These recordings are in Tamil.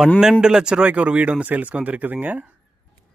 பன்னெண்டு லட்ச ரூபாய்க்கு ஒரு வீடு ஒன்று சேல்ஸ்க்கு வந்திருக்குதுங்க.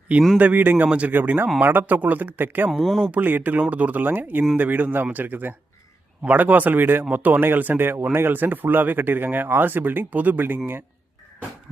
இந்த வீடு இங்கே அமைச்சிருக்கு அப்படின்னா மடத்தக்குளத்துக்கு தெற்க மூணு புள்ளி எட்டு கிலோமீட்டர் தூரத்தில் தாங்க இந்த வீடு வந்து அமைச்சிருக்குது வடக்கு வாசல் வீடு மொத்தம் ஒன்னேகால் சென்ட் ஒன்னேகால் சென்ட் ஃபுல்லாகவே கட்டியிருக்காங்க. ஆர்சி பில்டிங் புது பில்டிங்குங்க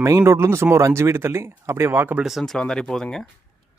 மெயின் ரோட்லேருந்து சும்மா ஒரு அஞ்சு வீடு தள்ளி அப்படியே வாக்கபிள் டிஸ்டன்ஸில் வந்தாலே போதுங்க.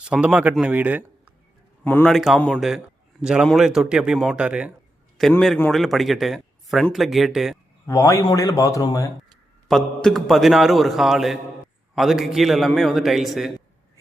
சொந்தமாக கட்டின வீடு முன்னாடி காம்பவுண்டு ஜலமூலையை தொட்டி அப்படியே மோட்டாரு தென்மேற்கு மூலையில் படிக்கட்டு ஃப்ரண்ட்டில் கேட்டு வாயு மூலையில் பாத்ரூமு பத்துக்கு பதினாறு ஒரு ஹாலு அதுக்கு கீழே எல்லாமே வந்து டைல்ஸு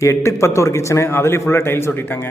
எட்டுக்கு பத்து ஒரு கிச்சனு அதுலேயும் ஃபுல்லாக டைல்ஸ் ஒட்டிட்டாங்க.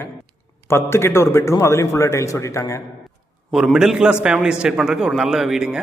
பத்து கிட்ட ஒரு பெட்ரூம் அதுலேயும் ஃபுல்லாக டைல்ஸ் ஒட்டிட்டாங்க. ஒரு மிடில் கிளாஸ் ஃபேமிலி ஸ்டே பண்ணுறதுக்கு ஒரு நல்ல வீடுங்க.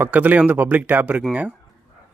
பக்கத்துலேயே வந்து பப்ளிக் டேப் இருக்குங்க.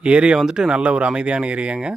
ஏரியா வந்துட்டு நல்ல ஒரு அமைதியான ஏரியாங்க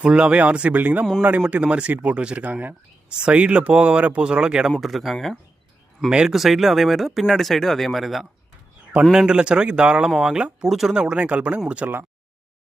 ஃபுல்லாகவே ஆர்சி பில்டிங் தான். முன்னாடி மட்டும் இந்த மாதிரி சீட் போட்டு வச்சுருக்காங்க. சைடில் போக வர பூசுகிற அளவுக்கு இடம் விட்டுருக்காங்க மேற்கு சைடில் அதே மாதிரி தான். பின்னாடி சைடு அதே மாதிரி தான். பன்னெண்டு லட்ச ரூபாய்க்கு தாராளமாக வாங்கலாம். பிடிச்சிருந்தா உடனே கால் பண்ணுங்க முடிச்சிடலாம்.